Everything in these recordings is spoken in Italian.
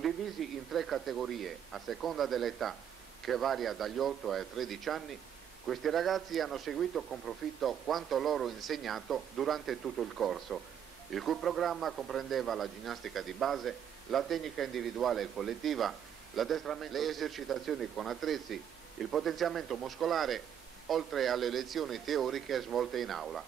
Suddivisi in tre categorie a seconda dell'età, che varia dagli 8 ai 13 anni, questi ragazzi hanno seguito con profitto quanto loro insegnato durante tutto il corso, il cui programma comprendeva la ginnastica di base, la tecnica individuale e collettiva, l'addestramento, le esercitazioni con attrezzi, il potenziamento muscolare, oltre alle lezioni teoriche svolte in aula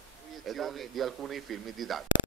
e di alcuni film didattici.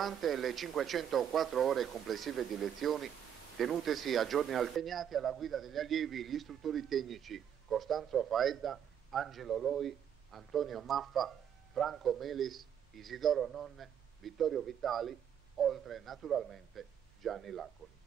Durante le 504 ore complessive di lezioni, tenutesi a giorni alternati alla guida degli allievi gli istruttori tecnici Costanzo Faedda, Angelo Loi, Antonio Maffa, Franco Melis, Isidoro Nonne, Vittorio Vitali, oltre naturalmente Gianni Lacoli.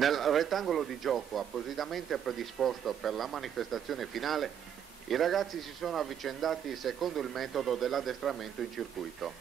Nel rettangolo di gioco appositamente predisposto per la manifestazione finale, i ragazzi si sono avvicendati secondo il metodo dell'addestramento in circuito,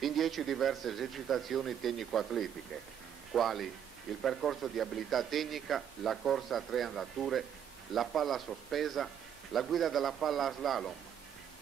in dieci diverse esercitazioni tecnico-atletiche, quali il percorso di abilità tecnica, la corsa a tre andature, la palla sospesa, la guida della palla a slalom,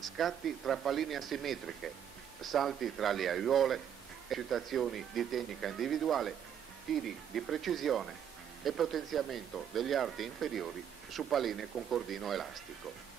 scatti tra palline asimmetriche, salti tra le aiuole, esercitazioni di tecnica individuale, tiri di precisione, e potenziamento degli arti inferiori su paline con cordino elastico.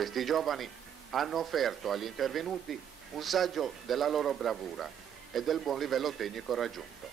Questi giovani hanno offerto agli intervenuti un saggio della loro bravura e del buon livello tecnico raggiunto.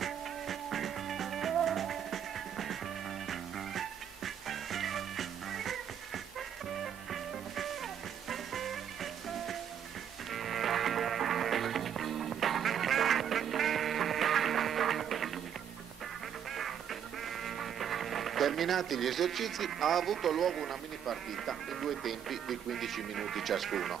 Terminati gli esercizi ha avuto luogo una mini partita in due tempi di 15 minuti ciascuno.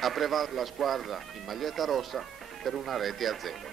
Ha prevalso la squadra in maglietta rossa per una rete a zero.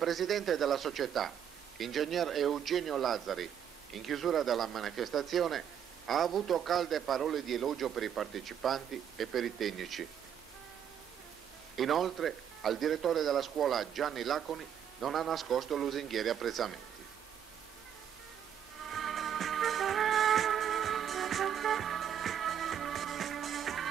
Presidente della società, ingegner Eugenio Lazzari, in chiusura della manifestazione, ha avuto calde parole di elogio per i partecipanti e per i tecnici. Inoltre, al direttore della scuola Gianni Laconi non ha nascosto lusinghieri apprezzamenti.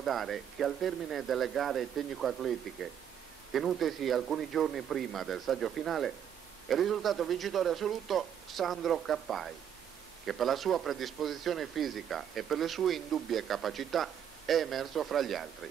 Ricordare che al termine delle gare tecnico-atletiche, tenutesi alcuni giorni prima del saggio finale, è risultato vincitore assoluto Sandro Cappai, che per la sua predisposizione fisica e per le sue indubbie capacità è emerso fra gli altri,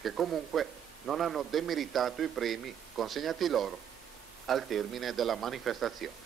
che comunque non hanno demeritato i premi consegnati loro al termine della manifestazione.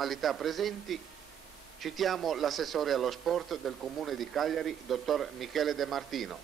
Personalità presenti citiamo l'assessore allo sport del comune di Cagliari, dottor Michele De Martino,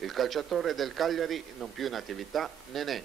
il calciatore del Cagliari non più in attività, Nenè,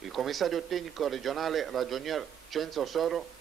il commissario tecnico regionale ragionier Cenzo Soro.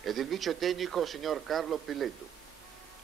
Ed il vice tecnico signor Carlo Pillettu.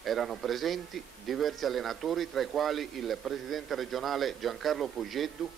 Erano presenti diversi allenatori tra i quali il presidente regionale Giancarlo Pugeddu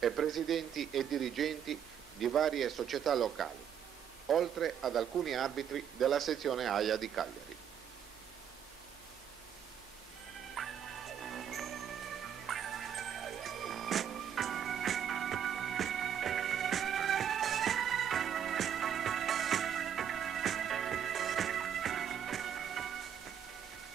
e presidenti e dirigenti di varie società locali oltre ad alcuni arbitri della sezione AIA di Cagliari.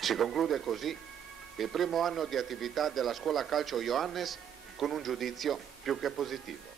Si conclude così il primo anno di attività della scuola calcio Johannes con un giudizio più che positivo.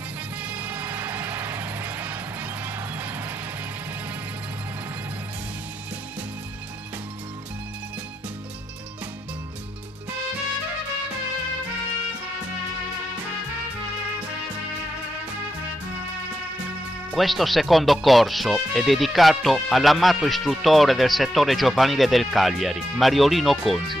Questo secondo corso è dedicato all'amato istruttore del settore giovanile del Cagliari, Mariolino Congiu,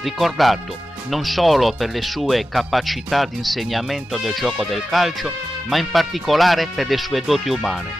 ricordato non solo per le sue capacità di insegnamento del gioco del calcio, ma in particolare per le sue doti umane.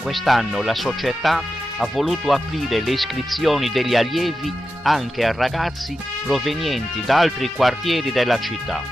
Quest'anno la società ha voluto aprire le iscrizioni degli allievi anche a ragazzi provenienti da altri quartieri della città.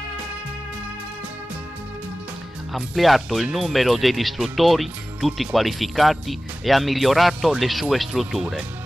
Ampliato il numero degli istruttori, tutti qualificati, e ha migliorato le sue strutture.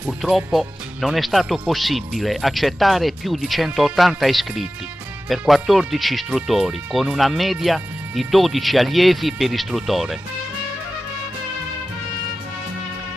Purtroppo non è stato possibile accettare più di 180 iscritti per 14 istruttori con una media di 12 allievi per istruttore.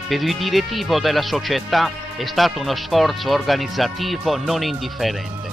Per il direttivo della società è stato uno sforzo organizzativo non indifferente.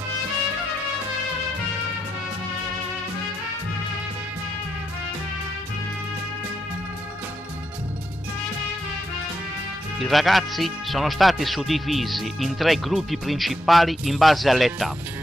I ragazzi sono stati suddivisi in tre gruppi principali in base all'età.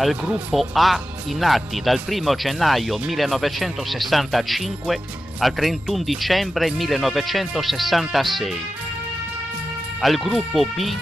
Al gruppo A i nati dal 1 gennaio 1965 al 31 dicembre 1966. Al gruppo B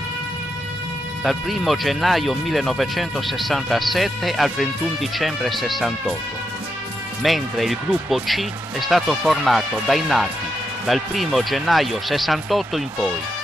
dal 1 gennaio 1967 al 31 dicembre 68 mentre il gruppo C è stato formato dai nati dal 1 gennaio 68 in poi.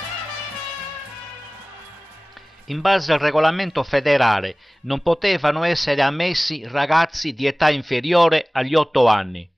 In base al regolamento federale non potevano essere ammessi ragazzi di età inferiore agli 8 anni.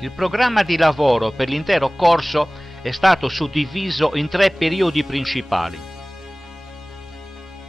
Il programma di lavoro per l'intero corso è stato suddiviso in tre periodi principali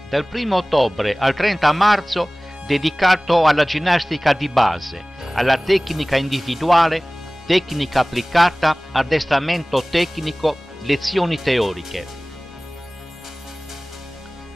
dal 1 ottobre al 30 marzo dedicato alla ginnastica di base, alla tecnica individuale, tecnica applicata, addestramento tecnico, lezioni teoriche.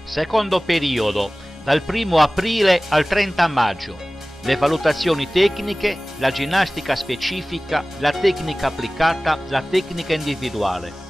Secondo periodo, dal 1 aprile al 30 maggio, le valutazioni tecniche, la ginnastica specifica, la tecnica applicata, la tecnica individuale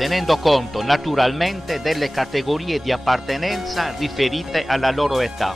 tenendo conto naturalmente delle categorie di appartenenza riferite alla loro età.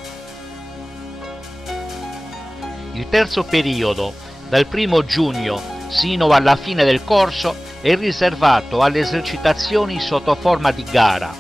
Il terzo periodo, dal 1 giugno sino alla fine del corso, è riservato alle esercitazioni sotto forma di gara,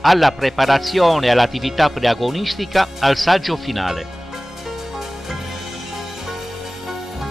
alla preparazione all'attività preagonistica, al saggio finale.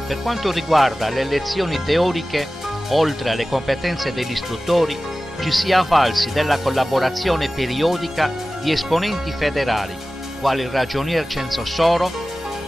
Per quanto riguarda le lezioni teoriche, oltre alle competenze degli istruttori, ci si è avvalsi della collaborazione periodica di esponenti federali, quali il ragionier Cenzo Soro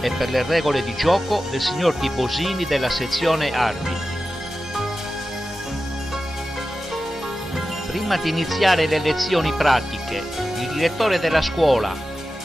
e per le regole di gioco del signor Tibosini della sezione arbitri. Prima di iniziare le lezioni pratiche, il direttore della scuola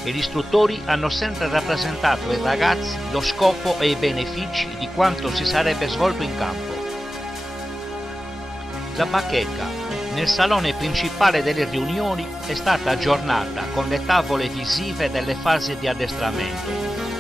e gli istruttori hanno sempre rappresentato ai ragazzi lo scopo e i benefici di quanto si sarebbe svolto in campo. La bacheca nel salone principale delle riunioni è stata aggiornata con le tavole visive delle fasi di addestramento.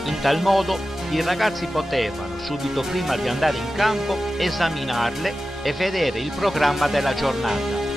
In tal modo i ragazzi potevano, subito prima di andare in campo, esaminarle e vedere il programma della giornata.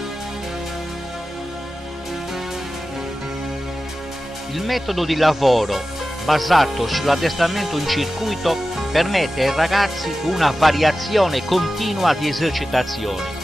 Il metodo di lavoro basato sull'addestramento in circuito permette ai ragazzi una variazione continua di esercitazioni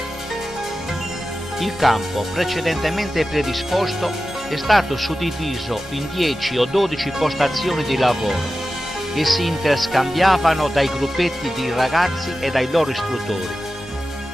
il campo precedentemente predisposto è stato suddiviso in 10 o 12 postazioni di lavoro che si interscambiavano dai gruppetti di ragazzi e dai loro istruttori,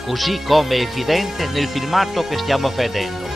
così come è evidente nel filmato che stiamo vedendo.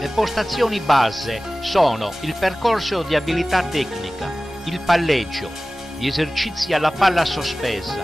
Le postazioni base sono il percorso di abilità tecnica, il palleggio, gli esercizi alla palla sospesa,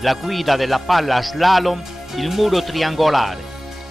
la guida della palla slalom, il muro triangolare,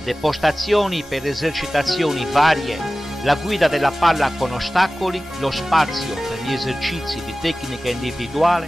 le postazioni per esercitazioni varie, la guida della palla con ostacoli, lo spazio per gli esercizi di tecnica individuale,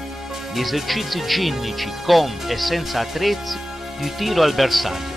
gli esercizi ginnici con e senza attrezzi, il tiro al bersaglio.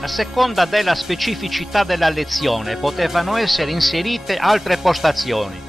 A seconda della specificità della lezione potevano essere inserite altre postazioni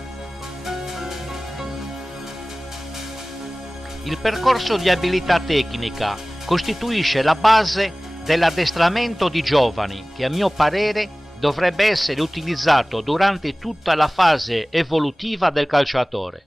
Il percorso di abilità tecnica costituisce la base dell'addestramento di giovani che a mio parere dovrebbe essere utilizzato durante tutta la fase evolutiva del calciatore.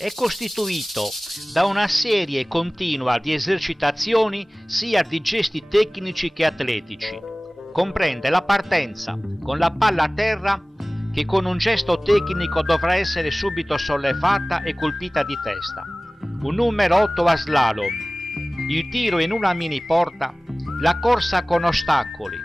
È costituito da una serie continua di esercitazioni sia di gesti tecnici che atletici. Comprende la partenza con la palla a terra che con un gesto tecnico dovrà essere subito sollevata e colpita di testa. Un numero 8 a slalom, il tiro in una mini porta, la corsa con ostacoli,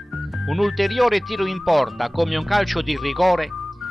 un ulteriore tiro in porta come un calcio di rigore,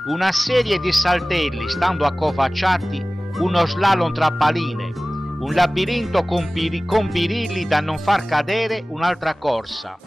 una serie di saltelli stando accovacciati uno slalom tra paline, un labirinto con, pir- con birilli da non far cadere un'altra corsa,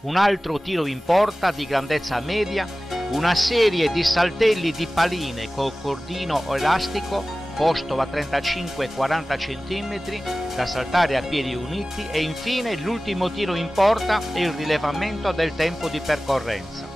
un altro tiro in porta di grandezza media, una serie di saltelli di paline col cordino elastico posto a 35-40 cm da saltare a piedi uniti e infine l'ultimo tiro in porta e il rilevamento del tempo di percorrenza.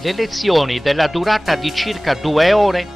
Le lezioni della durata di circa due ore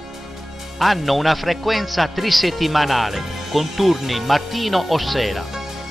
hanno una frequenza trisettimanale con turni mattino o sera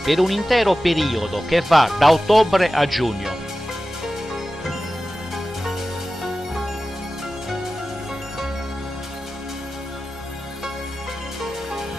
per un intero periodo che va da ottobre a giugno.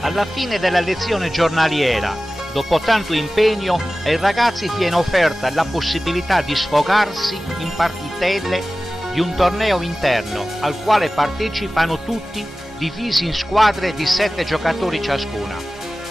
Alla fine della lezione giornaliera, dopo tanto impegno, ai ragazzi viene offerta la possibilità di sfogarsi in partitelle di un torneo interno al quale partecipano tutti divisi in squadre di sette giocatori ciascuna.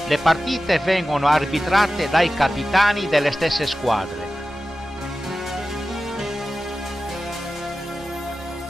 Le partite vengono arbitrate dai capitani delle stesse squadre.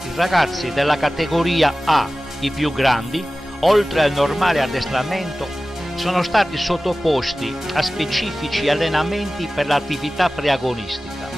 I ragazzi della categoria A, i più grandi, oltre al normale addestramento, sono stati sottoposti a specifici allenamenti per l'attività preagonistica.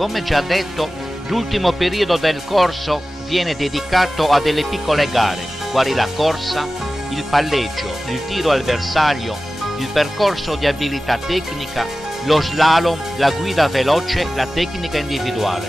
Come già detto, l'ultimo periodo del corso viene dedicato a delle piccole gare, quali la corsa, il palleggio, il tiro al bersaglio, il percorso di abilità tecnica, lo slalom, la guida veloce, la tecnica individuale.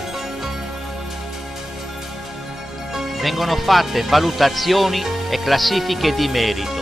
Vengono fatte valutazioni e classifiche di merito.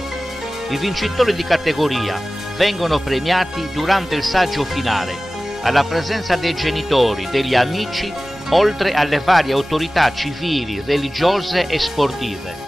I vincitori di categoria vengono premiati durante il saggio finale alla presenza dei genitori, degli amici, oltre alle varie autorità civili, religiose e sportive.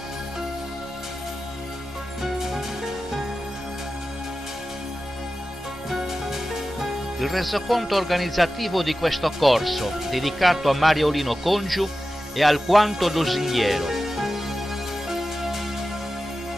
Il resoconto organizzativo di questo corso, dedicato a Mariolino Congiu, è alquanto lusinghiero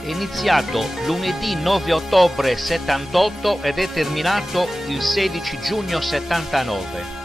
è iniziato lunedì 9 ottobre 78 ed è terminato il 16 giugno 79.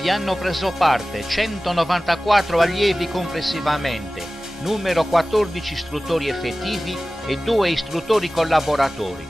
Vi hanno preso parte 194 allievi complessivamente, numero 14 istruttori effettivi e 2 istruttori collaboratori.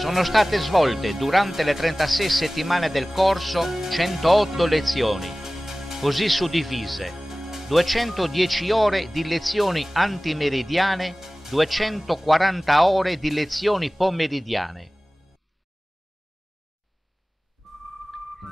Sono state svolte durante le 36 settimane del corso 108 lezioni, così suddivise 210 ore di lezioni antimeridiane, 240 ore di lezioni pomeridiane.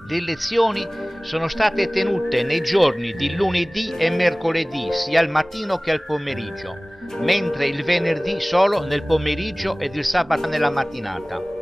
Le lezioni sono state tenute nei giorni di lunedì e mercoledì, sia al mattino che al pomeriggio, mentre il venerdì solo nel pomeriggio ed il sabato nella mattinata.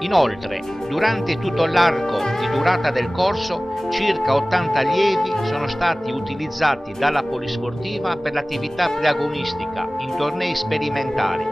Inoltre, durante tutto l'arco di durata del corso, circa 80 allievi sono stati utilizzati dalla polisportiva per l'attività preagonistica in tornei sperimentali,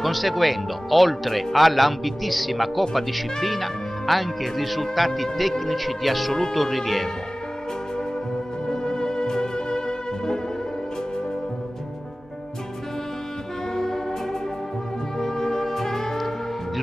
conseguendo, oltre alla ambitissima Coppa Disciplina, anche risultati tecnici di assoluto rilievo.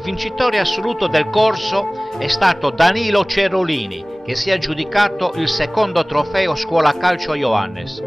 Vincitore assoluto del corso è stato Danilo Cerolini, che si è aggiudicato il secondo trofeo Scuola Calcio Ioannes.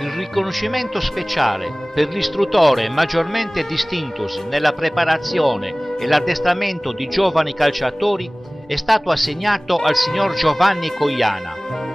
Il riconoscimento speciale per l'istruttore maggiormente distintosi nella preparazione e l'addestramento di giovani calciatori è stato assegnato al signor Giovanni Coiana,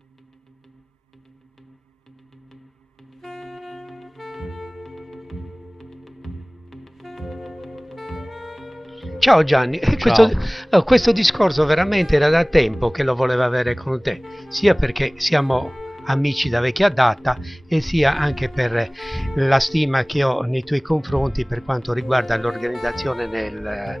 Ciao Gianni, Ciao. Questo, questo, discorso veramente era da tempo che lo voleva avere con te, sia perché siamo amici da vecchia data e sia anche per la stima che ho nei tuoi confronti per quanto riguarda l'organizzazione nel,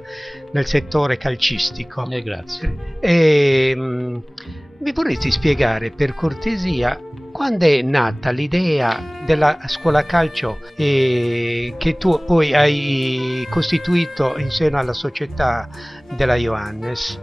nel settore calcistico. Eh, grazie. E, mh, mi vorresti spiegare per cortesia quando è nata l'idea della scuola calcio eh, che tu poi hai costituito in seno alla società della Johannes?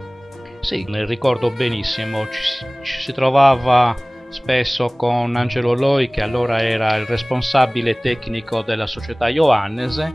Sì, ne ricordo benissimo, ci, ci si trovava spesso con Angelo Loi che allora era il responsabile tecnico della società Ioannese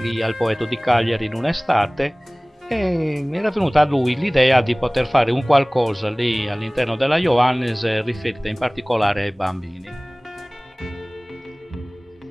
lì al Poeto di Cagliari in un'estate e era venuta a lui l'idea di poter fare un qualcosa lì all'interno della Ioannese riferita in particolare ai bambini.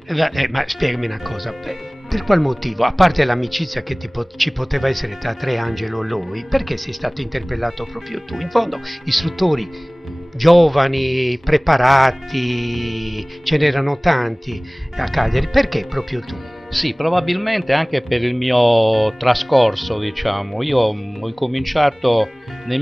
Eh, eh ma spiegami una cosa, per qual motivo, a parte l'amicizia che po- ci poteva essere tra Tre Angelo e lui, perché sei stato interpellato proprio tu? In fondo, istruttori giovani, preparati, ce n'erano tanti a Cagliari, perché proprio tu? Sì, probabilmente anche per il mio trascorso, diciamo. Io ho incominciato nel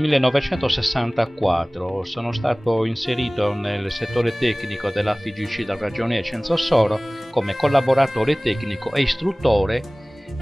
1964, sono stato inserito nel settore tecnico della FIGC dal ragioniere Cenzo Soro come collaboratore tecnico e istruttore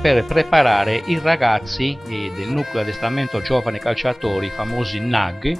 per preparare i ragazzi del nucleo addestramento giovani calciatori, i famosi NAG,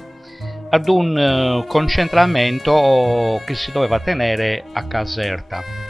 ad un uh, concentramento che si doveva tenere a Caserta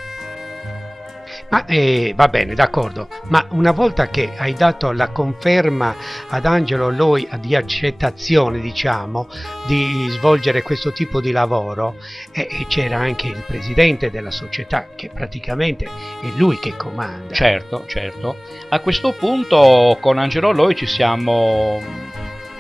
ma eh, va bene, d'accordo, ma una volta che hai dato la conferma ad Angelo Loi di accettazione, diciamo, di svolgere questo tipo di lavoro, eh, c'era anche il presidente della società, che praticamente è lui che comanda. Certo, certo. A questo punto con Angelo Loi ci siamo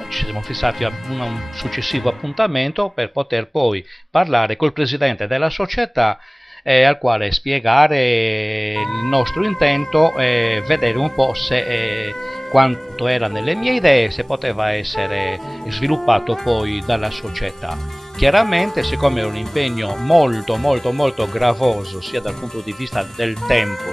ci siamo fissati a un successivo appuntamento per poter poi parlare col presidente della società eh, al quale spiegare il nostro intento e vedere un po' se eh, quanto era nelle mie idee, se poteva essere sviluppato poi dalla società. Chiaramente, siccome è un impegno molto molto molto gravoso sia dal punto di vista del tempo,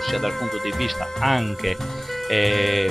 sia dal punto di vista anche eh,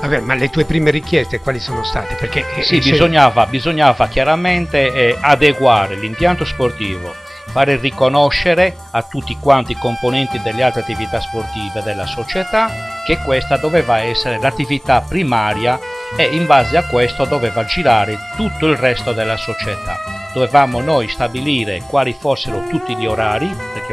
Vabbè, ma le tue prime richieste quali sono state? Perché eh, sì, se... bisognava, bisognava, chiaramente eh, adeguare l'impianto sportivo fare riconoscere a tutti quanti i componenti delle altre attività sportive della società che questa doveva essere l'attività primaria e in base a questo doveva girare tutto il resto della società. Dovevamo noi stabilire quali fossero tutti gli orari, perché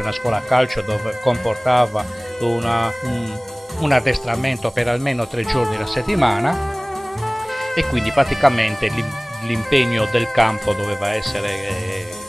una scuola calcio comportava una, un, un addestramento per almeno tre giorni alla settimana e quindi praticamente l'impegno del campo doveva essere eh,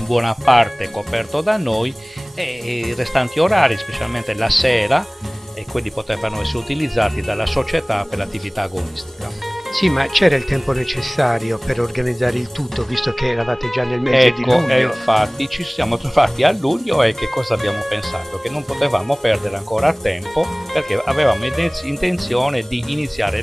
in buona parte coperto da noi e i restanti orari, specialmente la sera, e quelli potevano essere utilizzati dalla società per l'attività agonistica. Sì, ma c'era il tempo necessario per organizzare il tutto, visto che eravate già nel mese ecco, di luglio. Ecco, infatti ci siamo trovati a luglio e che cosa abbiamo pensato? Che non potevamo perdere ancora tempo perché avevamo intenzione di iniziare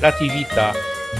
l'attività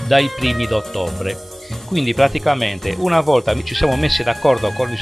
dai primi d'ottobre quindi praticamente una volta ci siamo messi d'accordo con,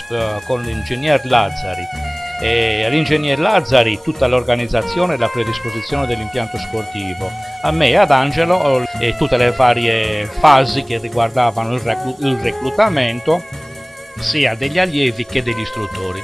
con l'ingegner Lazzari e all'ingegner Lazzari tutta l'organizzazione e la predisposizione dell'impianto sportivo, a me e ad Angelo e tutte le varie fasi che riguardavano il, reclu- il reclutamento sia degli allievi che degli istruttori.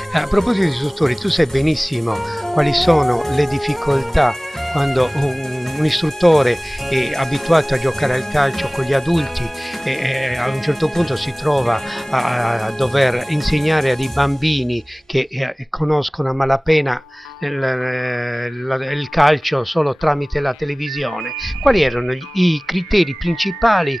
A proposito di istruttori, tu sai benissimo quali sono le difficoltà quando un, un, istruttore è abituato a giocare al calcio con gli adulti e, e a un certo punto si trova a, a dover insegnare a dei bambini che eh, conoscono a malapena il, il, il, calcio solo tramite la televisione, quali erano i criteri principali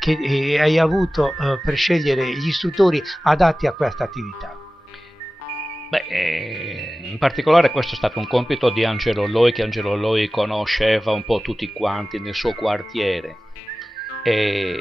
che eh, hai avuto eh, per scegliere gli istruttori adatti a questa attività? Beh, eh, in particolare questo è stato un compito di Angelo Loi, che Angelo Loi conosceva un po' tutti quanti nel suo quartiere, e,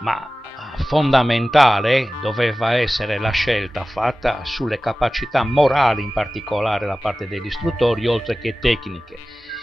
ma fondamentale doveva essere la scelta fatta sulle capacità morali in particolare da parte degli istruttori, oltre che tecniche.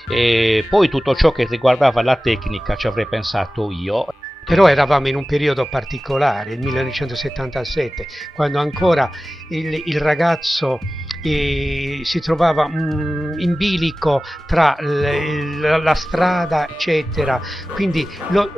E poi tutto ciò che riguardava la tecnica ci avrei pensato io però eravamo in un periodo particolare, il 1977, quando ancora il, il ragazzo eh, si trovava un imbilico tra la, la strada eccetera. Quindi lo,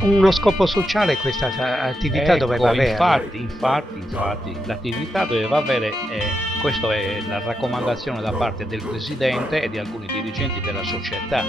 uno scopo sociale questa attività ecco, doveva avere. infatti infatti infatti l'attività doveva avere eh, questa è la raccomandazione da parte del presidente e di alcuni dirigenti della società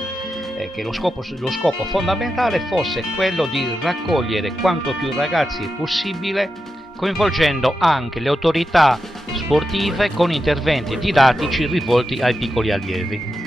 eh, che lo scopo, lo scopo fondamentale fosse quello di raccogliere quanto più ragazzi possibile coinvolgendo anche le autorità sportive con interventi didattici rivolti ai piccoli allievi.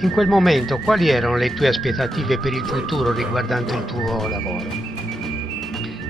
In quel momento quali erano le tue aspettative per il futuro riguardante il tuo lavoro?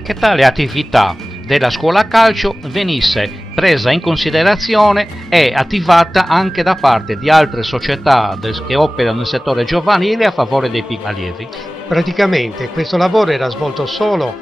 Che tale attività della scuola calcio venisse presa in considerazione e attivata anche da parte di altre società che operano nel settore giovanile a favore dei piccoli allievi. Praticamente questo lavoro era svolto solo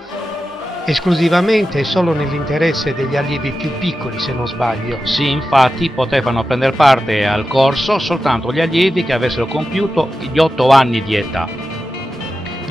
esclusivamente e solo nell'interesse degli allievi più piccoli se non sbaglio. Sì, infatti potevano prendere parte al corso soltanto gli allievi che avessero compiuto gli 8 anni di età.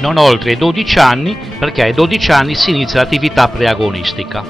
Non oltre i 12 anni, perché ai 12 anni si inizia l'attività preagonistica.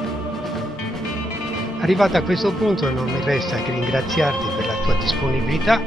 Arrivato a questo punto non mi resta che ringraziarti per la tua disponibilità,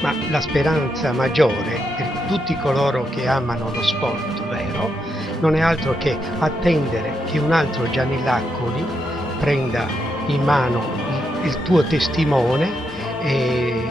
ma la speranza maggiore per tutti coloro che amano lo sport, vero? non è altro che attendere che un altro Gianni Laccoli prenda in mano il tuo testimone e,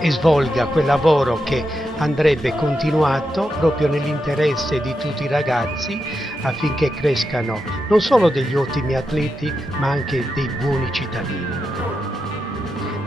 e svolga quel lavoro che andrebbe continuato proprio nell'interesse di tutti i ragazzi affinché crescano non solo degli ottimi atleti ma anche dei buoni cittadini.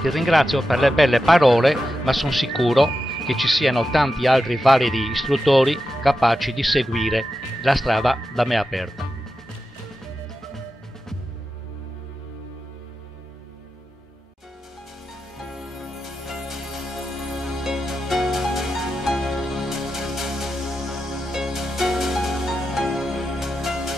Ti ringrazio per le belle parole ma sono sicuro che ci siano tanti altri validi istruttori capaci di seguire la strada da me aperta.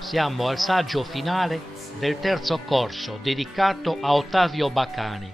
Siamo al saggio finale del terzo corso dedicato a Ottavio Baccani.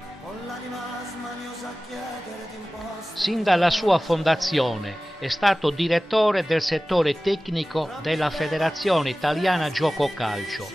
Sin dalla sua fondazione è stato direttore del settore tecnico della Federazione Italiana Gioco Calcio,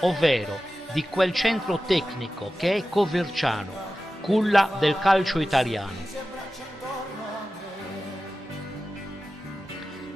ovvero di quel centro tecnico che è Coverciano, culla del calcio italiano.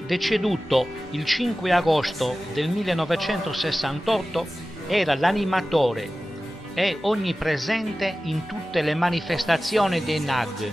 Deceduto il 5 agosto del 1968, era l'animatore e onnipresente in tutte le manifestazioni dei NAG.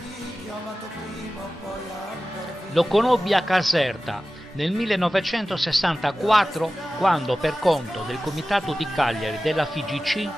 Lo conobbi a Caserta nel 1964 quando per conto del Comitato di Cagliari della FIGC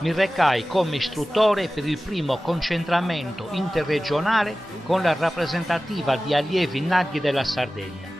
mi recai come istruttore per il primo concentramento interregionale con la rappresentativa di allievi naghi della Sardegna.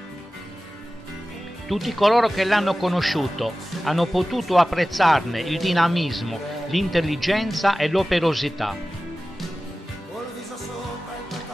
Tutti coloro che l'hanno conosciuto hanno potuto apprezzarne il dinamismo, l'intelligenza e l'operosità.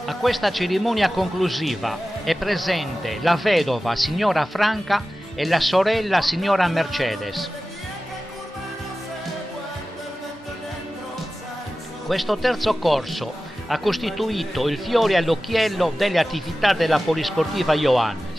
A questa cerimonia conclusiva è presente la vedova signora Franca e la sorella signora Mercedes. Questo terzo corso ha costituito il fiore all'occhiello delle attività della Polisportiva Ioannes.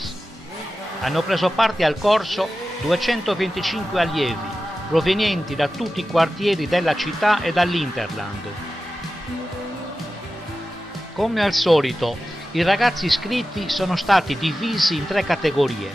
Hanno preso parte al corso 225 allievi provenienti da tutti i quartieri della città e dall'Interland. Come al solito, i ragazzi iscritti sono stati divisi in tre categorie.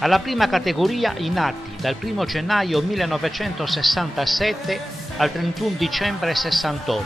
Alla prima categoria i nati dal 1 gennaio 1967 al 31 dicembre 68.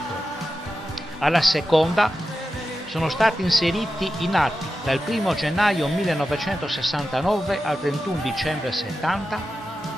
Alla seconda sono stati inseriti i nati dal 1 gennaio 1969 al 31 dicembre 70,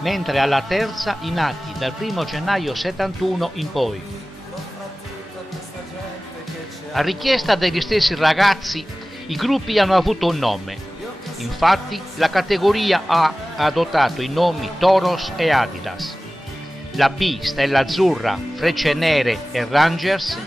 mentre alla terza i nati dal 1 gennaio 71 in poi. A richiesta degli stessi ragazzi, i gruppi hanno avuto un nome. Infatti, la categoria A ha adottato i nomi Toros e Adidas. La B, Stella Azzurra, Frecce Nere e Rangers.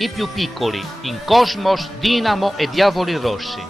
I più piccoli in Cosmos, Dinamo e Diavoli Rossi.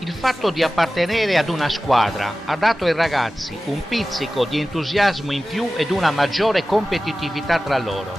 Il fatto di appartenere ad una squadra ha dato ai ragazzi un pizzico di entusiasmo in più ed una maggiore competitività tra loro.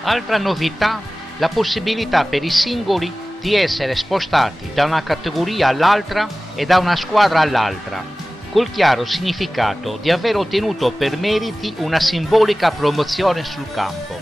Altra novità, la possibilità per i singoli di essere spostati da una categoria all'altra e da una squadra all'altra, col chiaro significato di aver ottenuto per meriti una simbolica promozione sul campo.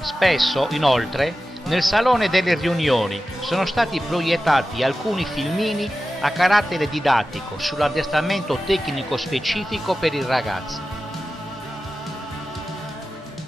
Spesso, inoltre, nel salone delle riunioni sono stati proiettati alcuni filmini a carattere didattico sull'addestramento tecnico specifico per i ragazzi.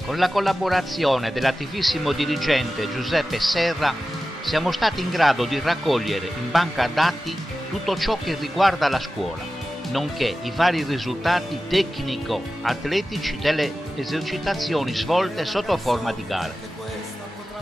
Con la collaborazione dell'attivissimo dirigente Giuseppe Serra siamo stati in grado di raccogliere in banca dati tutto ciò che riguarda la scuola, nonché i vari risultati tecnico-atletici delle esercitazioni svolte sotto forma di gare.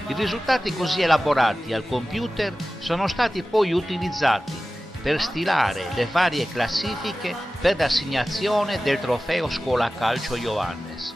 I risultati così elaborati al computer sono stati poi utilizzati per stilare le varie classifiche per l'assegnazione del trofeo Scuola Calcio Ioannes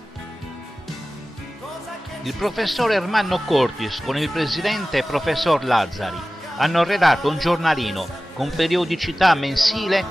il professor Ermanno Cortis con il presidente professor Lazzari hanno redatto un giornalino con periodicità mensile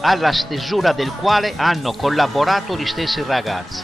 alla stesura del quale hanno collaborato gli stessi ragazzi.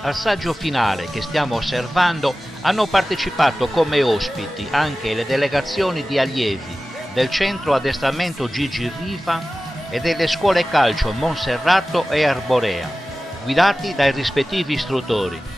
Al saggio finale che stiamo osservando hanno partecipato come ospiti anche le delegazioni di allievi del centro addestramento Gigi Riva e delle scuole calcio Monserrato e Arborea guidati dai rispettivi istruttori.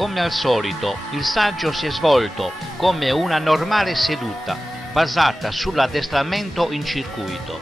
Come al solito, il saggio si è svolto come una normale seduta basata sull'addestramento in circuito.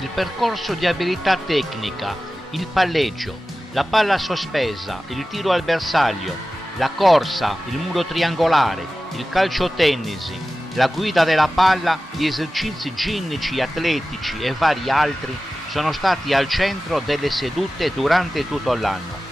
Il percorso di abilità tecnica, il palleggio, la palla sospesa, il tiro al bersaglio, la corsa, il muro triangolare, il calcio tennisi, la guida della palla, gli esercizi ginnici, atletici e vari altri sono stati al centro delle sedute durante tutto l'anno.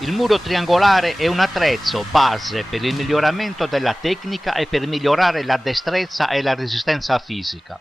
Il muro triangolare è un attrezzo base per il miglioramento della tecnica e per migliorare la destrezza e la resistenza fisica.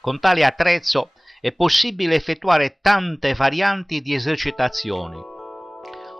Con tale attrezzo è possibile effettuare tante varianti di esercitazioni.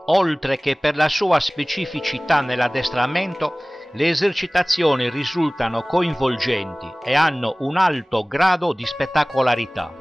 Oltre che per la sua specificità nell'addestramento, le esercitazioni risultano coinvolgenti e hanno un alto grado di spettacolarità.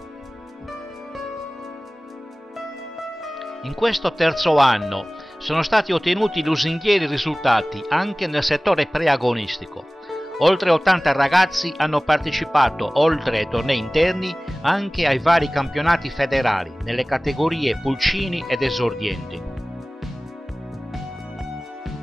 In questo terzo anno sono stati ottenuti lusinghieri risultati anche nel settore preagonistico. Oltre 80 ragazzi hanno partecipato, oltre ai tornei interni, anche ai vari campionati federali nelle categorie pulcini ed esordienti.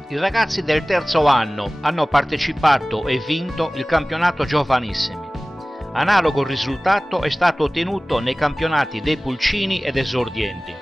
I ragazzi del terzo anno hanno partecipato e vinto il campionato giovanissimi. Analogo risultato è stato ottenuto nei campionati dei pulcini ed esordienti.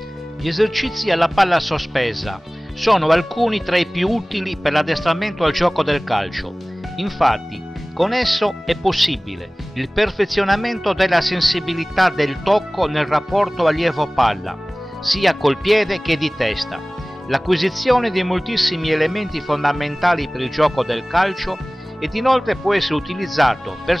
Gli esercizi alla palla sospesa sono alcuni tra i più utili per l'addestramento al gioco del calcio. Infatti, con esso è possibile il perfezionamento della sensibilità del tocco nel rapporto allievo-palla, sia col piede che di testa, l'acquisizione di moltissimi elementi fondamentali per il gioco del calcio ed inoltre può essere utilizzato per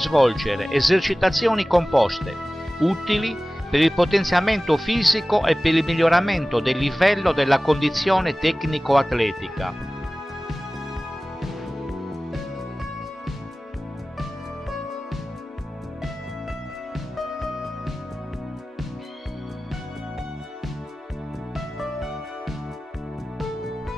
svolgere esercitazioni composte, utili per il potenziamento fisico e per il miglioramento del livello della condizione tecnico-atletica.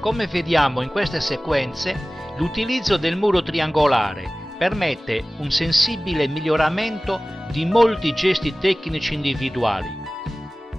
Come vediamo in queste sequenze, l'utilizzo del muro triangolare permette un sensibile miglioramento di molti gesti tecnici individuali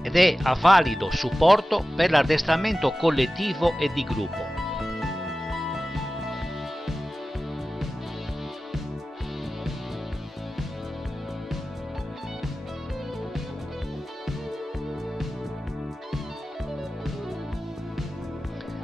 ed è a valido supporto per l'addestramento collettivo e di gruppo.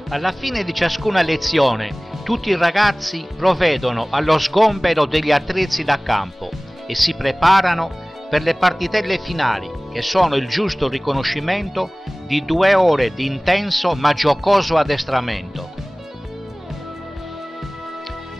Alla fine di ciascuna lezione tutti i ragazzi provvedono allo sgombero degli attrezzi da campo e si preparano per le partitelle finali, che sono il giusto riconoscimento di due ore di intenso ma giocoso addestramento.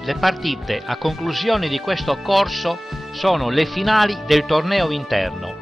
Le partite a conclusione di questo corso sono le finali del torneo interno.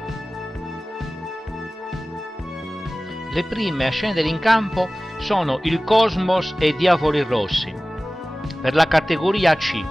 Le prime a scendere in campo sono il Cosmos e i Diavoli Rossi per la categoria C.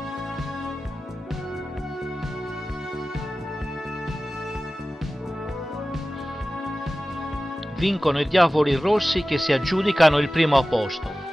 Vincono i Diavoli Rossi che si aggiudicano il primo posto.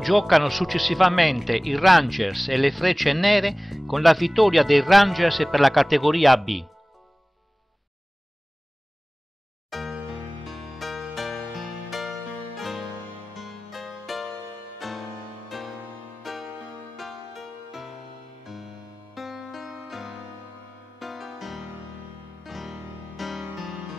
giocano successivamente i Rangers e le Frecce Nere con la vittoria dei Rangers per la categoria B.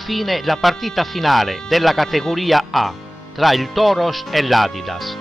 infine la partita finale della categoria A tra il Toros e l'Adidas.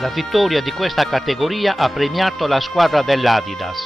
La vittoria di questa categoria ha premiato la squadra dell'Adidas.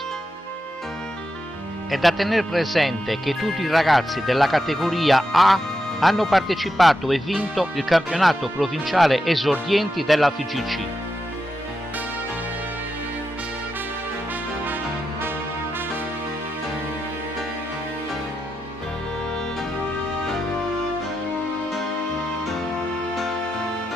È da tenere presente che tutti i ragazzi della categoria A hanno partecipato e vinto il campionato provinciale esordienti della FIGC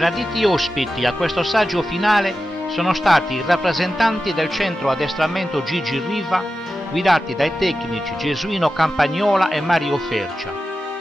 Graditi ospiti a questo saggio finale sono stati i rappresentanti del centro addestramento Gigi Riva, guidati dai tecnici Gesuino Campagnola e Mario Fercia.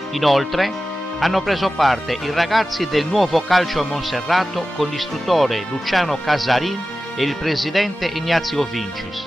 Inoltre hanno preso parte i ragazzi del nuovo calcio a Monserrato con l'istruttore Luciano Casarin e il presidente Ignazio Vincis.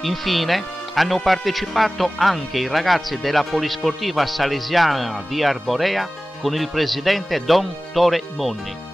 Infine hanno partecipato anche i ragazzi della Polisportiva Salesiana di Arborea con il presidente Don Tore Monni.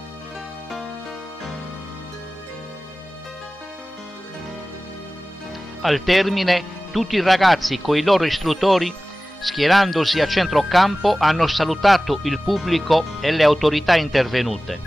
Al termine, tutti i ragazzi con i loro istruttori, schierandosi a centrocampo, hanno salutato il pubblico e le autorità intervenute.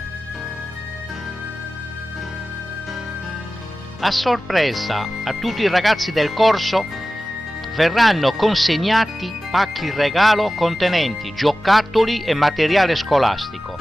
A sorpresa a tutti i ragazzi del corso verranno consegnati pacchi regalo contenenti giocattoli e materiale scolastico.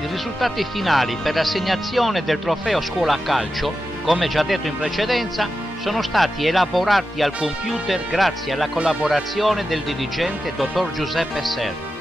I risultati finali per l'assegnazione del trofeo scuola calcio come già detto in precedenza, sono stati elaborati al computer grazie alla collaborazione del dirigente dottor Giuseppe Serra.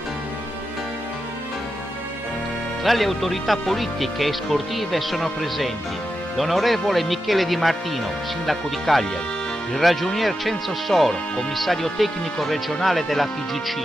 Tra le autorità politiche e sportive sono presenti l'onorevole Michele Di Martino, sindaco di Cagliari, il ragionier Cenzo Soro, commissario tecnico regionale della FIGC,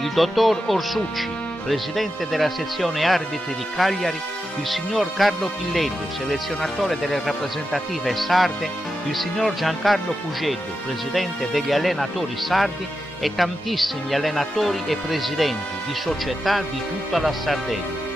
il dottor Orsucci, presidente della sezione arbitri di Cagliari, il signor Carlo Pilletto, selezionatore delle rappresentative sarde, il signor Giancarlo Cugello, presidente degli allenatori sardi e tantissimi allenatori e presidenti di società di tutta la Sardegna.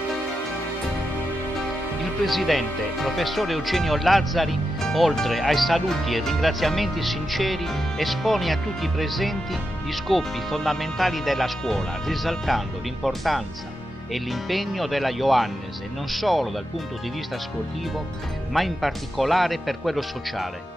Il presidente, professore Eugenio Lazzari, oltre ai saluti e ringraziamenti sinceri, espone a tutti i presenti gli scopi fondamentali della scuola, risaltando l'importanza e l'impegno della Ioannese non solo dal punto di vista sportivo, ma in particolare per quello sociale.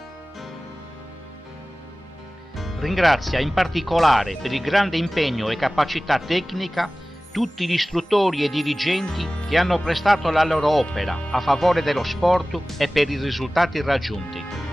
Ringrazia in particolare per il grande impegno e capacità tecnica tutti gli istruttori e dirigenti che hanno prestato la loro opera a favore dello sport e per i risultati raggiunti.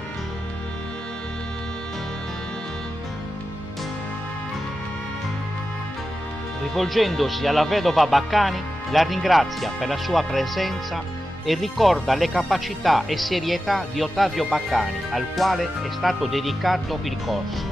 Rivolgendosi alla vedova Baccani, la ringrazia per la sua presenza e ricorda le capacità e serietà di Ottavio Baccani, al quale è stato dedicato il corso.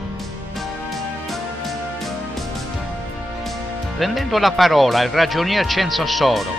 Prendendo la parola il ragionier Cenzo Soro,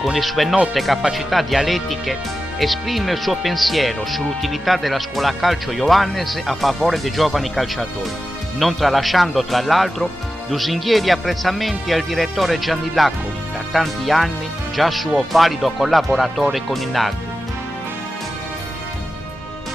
con le sue note capacità dialettiche, esprime il suo pensiero sull'utilità della scuola calcio Ioannese a favore dei giovani calciatori, non tralasciando tra l'altro lusinghieri apprezzamenti al direttore Gianni Laccoli, da tanti anni già suo valido collaboratore con il NAG.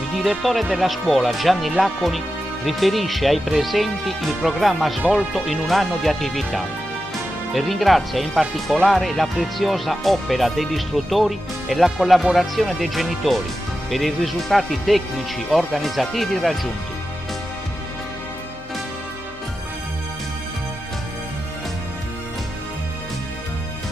Il direttore della scuola Gianni Lacconi riferisce ai presenti il programma svolto in un anno di attività e ringrazia in particolare la preziosa opera degli istruttori e la collaborazione dei genitori per i risultati tecnici organizzativi raggiunti.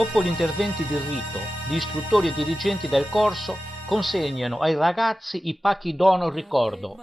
Dopo gli interventi di rito, gli istruttori e dirigenti del corso consegnano ai ragazzi i pacchi dono ricordo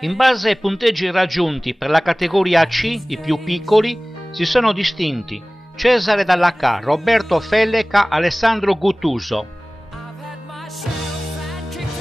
In base ai punteggi raggiunti per la categoria C, i più piccoli, si sono distinti Cesare Dallacà, Roberto Felleca, Alessandro Guttuso.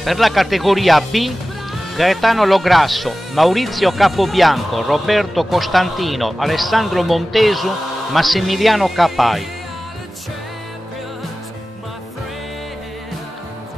Per la categoria B, Gaetano Lograsso, Maurizio Capobianco, Roberto Costantino, Alessandro Montesu, Massimiliano Capai.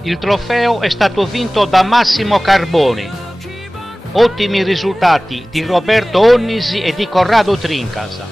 Il trofeo è stato vinto da Massimo Carboni, Ottimi risultati di Roberto Onnisi e di Corrado Trincasa.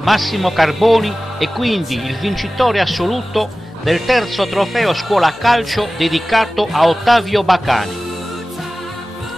Massimo Carboni è quindi il vincitore assoluto del terzo trofeo scuola calcio dedicato a Ottavio Bacani.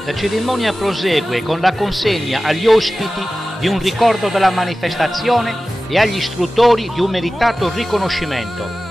La cerimonia prosegue con la consegna agli ospiti di un ricordo della manifestazione e agli istruttori di un meritato riconoscimento.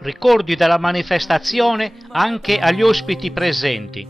ricordi della manifestazione anche agli ospiti presenti.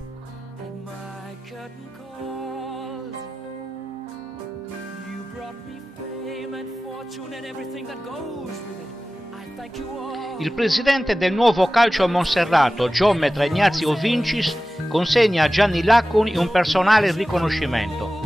Il presidente del nuovo calcio a Monserrato, geometra Ignazio Vincis, consegna a Gianni Lacconi un personale riconoscimento.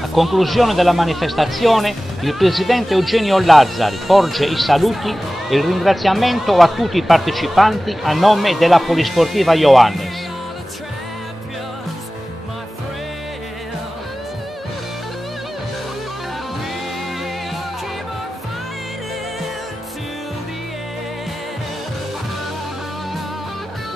A conclusione della manifestazione, il presidente Eugenio Lazzari porge i saluti e il ringraziamento a tutti i partecipanti a nome della Polisportiva Ioannes.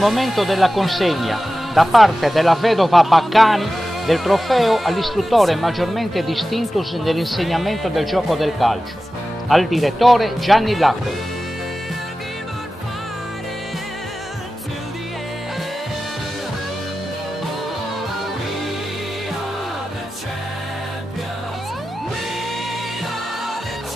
Momento della consegna da parte della vedova Baccani del trofeo all'istruttore maggiormente distintosi nell'insegnamento del gioco del calcio, al direttore Gianni Laccoli.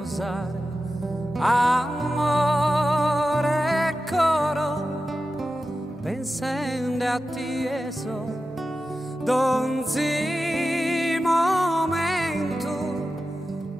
riposare. Amore coro, pensando a ti e don donzi momento,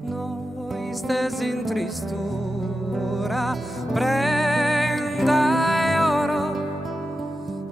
noi stesi in tristura, prenda e oro,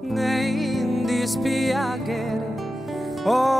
ne indispiaghere, oh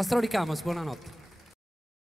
Astroricamos, buonanotte.